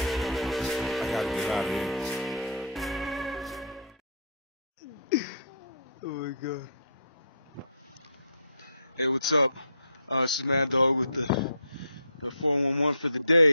I gotta get out of here. Oh my god. Hey, what's up? Uh, this is Mad Dog with the, the 411 for the day.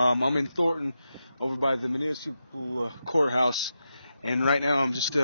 Um, I'm in Thornton over by the municipal uh, courthouse, and right now I'm just uh,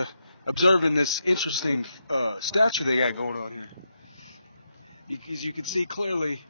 observing this interesting uh, statue they got going on here. Because you can see clearly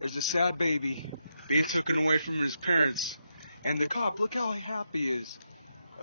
there's a sad baby being taken away from his parents, and the cop, look how happy he is.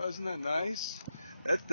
Oh, isn't that nice?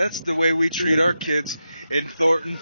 That's the way we treat our kids in Thornton.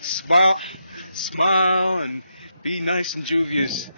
smile, smile, and be nice and jovious.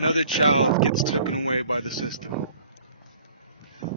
Another child gets taken away by the system.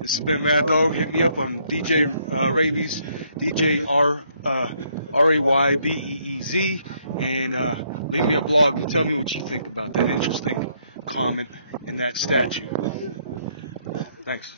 This has been Mad Dog. Hit me up on DJ uh, Raybeez, DJ R uh, R A Y B E E Z, and uh, leave me a blog and tell me what you think about that interesting statue. Thanks.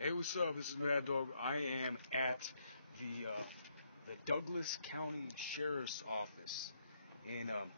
Hey, what's up? This is Mad Dog. I am at the uh, the Douglas County Sheriff's Office in um,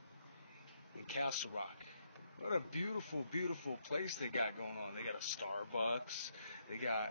in Castle Rock. What a beautiful, beautiful place they got going on. They got a Starbucks. They got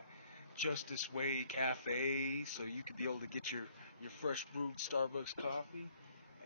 Justice Way Cafe, so you could be able to get your your fresh brewed Starbucks coffee.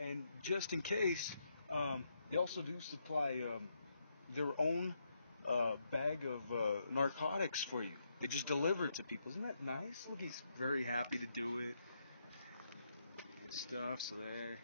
And just in case, um, they also do supply um, their own uh, bag of uh, narcotics for you. They just deliver it to people. Isn't that nice? Look, he's very happy to do it. Good stuff. So there.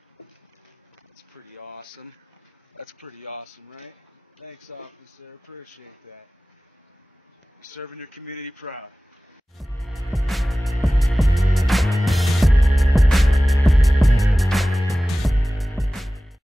That's pretty awesome. That's pretty awesome, right? Thanks, officer. Appreciate that. You're serving your community proud.